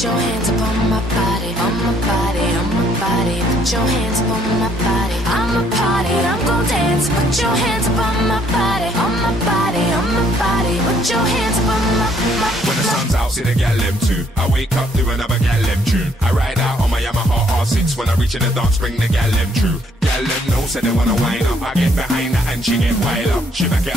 Put your hands up on my body, on my body, on my body. Put your hands up on my body. I'm a party, I'm gon' dance. Put your hands up on my body, on my body, on my body. Put your hands up on my, my When the sun's out, see the gal them too. I wake up to another gal them tune. I ride out on my Yamaha R6 when I reach in the dance, bring the gal them true. Gal them know, say they wanna wind up. I get behind her and she get wild up. She back it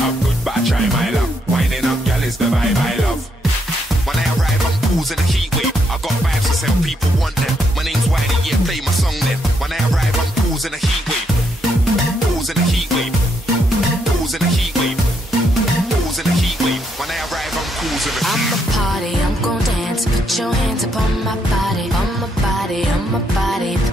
up good, but I try my luck. Winding up, gal is the vibe I love.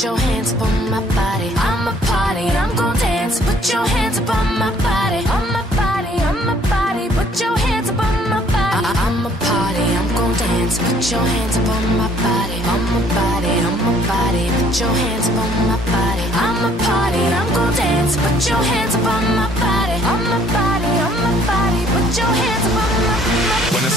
Put your hands up on my body. I'm a party, I'm gon' dance. Put your hands up on my body, on my body, on my body. Put your hands up on my body. I- I'm a party, I'm gon' dance. Put your hands up on my body, on my body, on my body. Put your hands up on my body. I'm a party, I'm gon' dance. Put your hands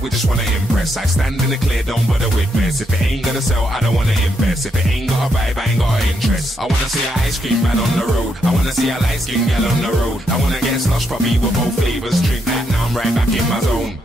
out, we just wanna impress. I stand in the clear, don't bother with mess. If it ain't gonna sell, I don't wanna invest. If it ain't got a vibe, I ain't got interest. I wanna see a ice cream man on the road. I wanna see a light skin gal on the road. I wanna get slush puppy with both flavors. Drink that, now I'm right back in my zone.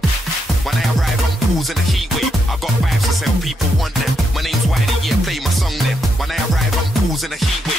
When I arrive, I'm pools in the heat wave. I got vibes to sell, people want them. My name's Wiley, yeah, play my song then. When I arrive, I'm pools in the heat wave.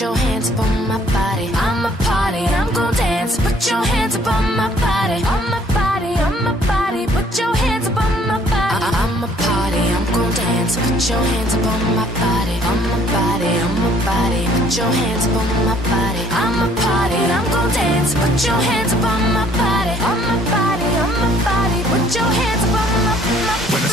Put your hands up on my body. I'm a party, I'm gon' dance. Put your hands up on my body, on my body, on my body. Put your hands up on my body. I- I'm a party, I'm gon' dance. Put your hands up on my body, on my body, on my body. Put your hands up on my body. I'm a party, I'm gon' dance. Put your hands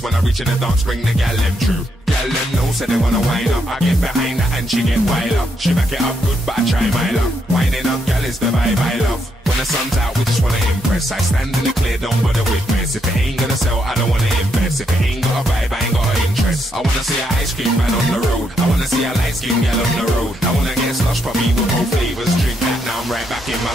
R6 when I reach in the dance, bring the gal them true. Gal them know, say they wanna wind up. I get behind her and she get wild up. She back it up good, but I try my luck. Winding up, gal is the vibe I love. When the sun's out, we just wanna impress. I stand in the clear, don't bother with mess. If it ain't gonna sell, I don't wanna invest. If it ain't got a vibe, I ain't got an interest. I wanna see a ice cream man on the road. I wanna see a light skin gal on the road. I wanna get slush puppy with both flavors. Drink that, now I'm right back in my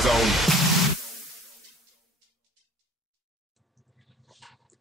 zone.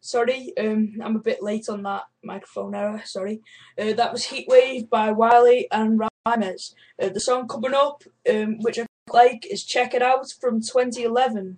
Sorry, um, I'm a bit late on that microphone error. Sorry. Uh, that was Heatwave by Wiley and Rhymes. Uh, the song coming up, um, which I like, is Check It Out from 2011.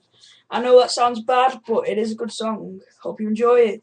I know that sounds bad, but it is a good song. Hope you enjoy it.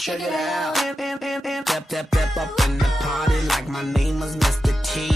Check it out. Step, step, step up in the party like my name was Mr. T.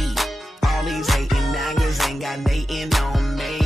All these hating niggas ain't got nothing on me.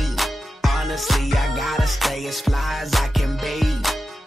Honestly, I gotta stay as fly as I can be.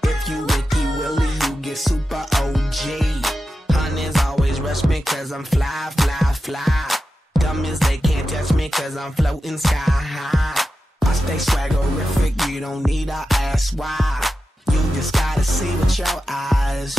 If you Ricky Willie, you get super OG. Honeys always rush me cause I'm fly, fly, fly. Dumb as they can't touch me cause I'm floating sky high. I stay swaggerific, you don't need to ask why. You just gotta see with your eyes.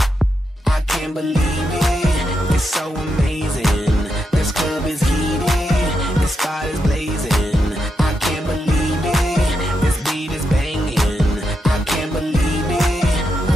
I can't believe it. It's so amazing. This club is heated. This spot is blazing. I can't believe it. This beat is banging. I can't believe it.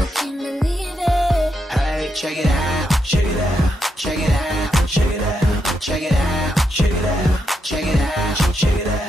I can't believe it. Hey, check it out. Check it out. Check it out. Check it out. Check it out. Check it out. Check it out. Check it out.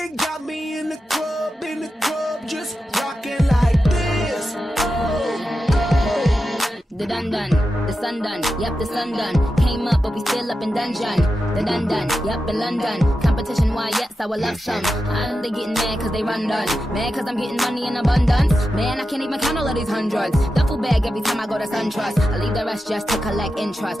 It got me in the club, in the club, just rocking like this. Oh, oh. The dun dun, the sun done, yep, the sun done. Came up, but we still up in dungeon. The dun dun, yep, in London. Competition, why, yes, I would love some. Uh, they getting mad cause they run done. Mad cause I'm getting money in abundance. Man, I can't even count all of these hundreds. Duffel bag every time I go to SunTrust. I leave the rest just to collect interest.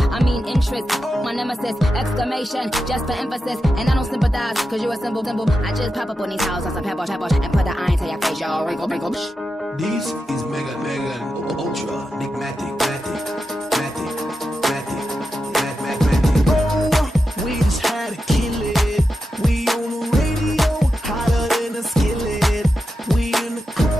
I mean, interest, my nemesis, exclamation, just for emphasis. And I don't sympathize cause you a simple, simple. I just pop up on these houses, some pebble, pebble, and put the iron to your face, y'all. Wrinkle, wrinkle, psh. This is Mega Mega Ultra Enigmatic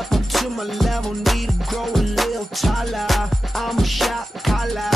Step up to my level, need to grow a little taller. I'm a shot caller,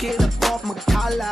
get up off my collar.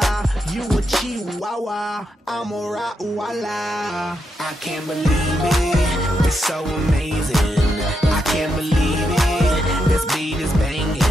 You a chihuahua, I'm a Rottweiler. I can't believe it, it's so amazing. I can't believe it, this beat is banging.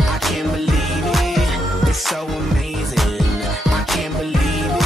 I can't believe it, it's so amazing. I can't believe it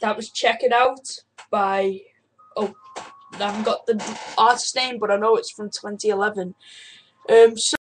That was Check It Out by. Oh, I haven't got the artist name, but I know it's from 2011. Um, so,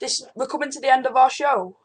this we're coming to the end of our show.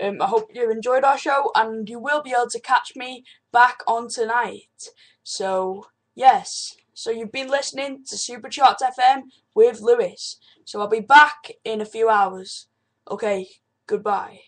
Um, I hope you enjoyed our show, and you will be able to catch me back on tonight. So, yes. So, you've been listening to Supercharts FM with Lewis. So, I'll be back in a few hours. Okay, goodbye.